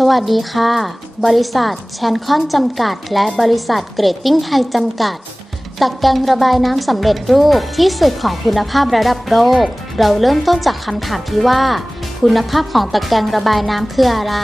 สวัสดีค่ะ บริษัทแชนคอนจำกัด และบริษัทเกรดติ้งไทยจำกัดตะแกงระบายน้ำสำเร็จรูปที่สุดของคุณภาพระดับโลก เราเริ่มต้นจากคำถามที่ว่า คุณภาพของตะแกรงระบายน้ำคืออะไร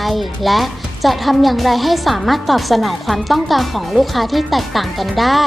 และจะทำอย่างไรให้สามารถตอบสนองความต้องการของลูกค้าที่แตกต่างกันได้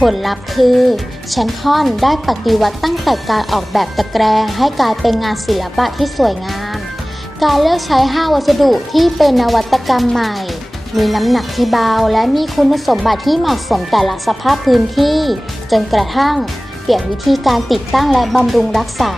ผลลัพธ์คือแชนคอนได้ปฏิวัติตั้งแต่การออกแบบตะแกรงให้กลายเป็นงานศิลปะที่สวยงาม การเลือกใช้ 5 วัสดุที่เป็นนวัตกรรมใหม่ มีน้ำหนักที่เบา และมีคุณสมบัติที่เหมาะสมแต่ละสภาพพื้นที่ จนกระทั่งเปลี่ยนวิธีการติดตั้งและบำรุงรักษา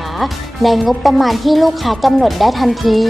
ในงบประมาณที่ลูกค้ากำหนดได้ทันที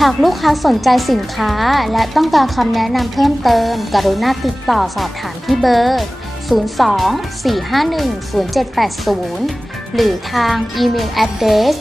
หากลูกค้าสนใจสินค้าและต้องการคำแนะนำเพิ่มเติม กรุณาติดต่อสอบถามที่เบอร์ 02-451-0780 หรือทางอีเมล address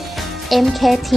mkt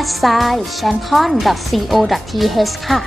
at s i c h a n c o n co th ค่ะ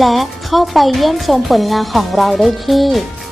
และเข้าไปเยี่ยมชมผลงานของเราได้ที่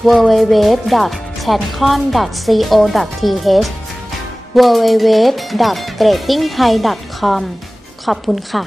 www.chancon co th www.gradingthai.com ขอบคุณค่ะ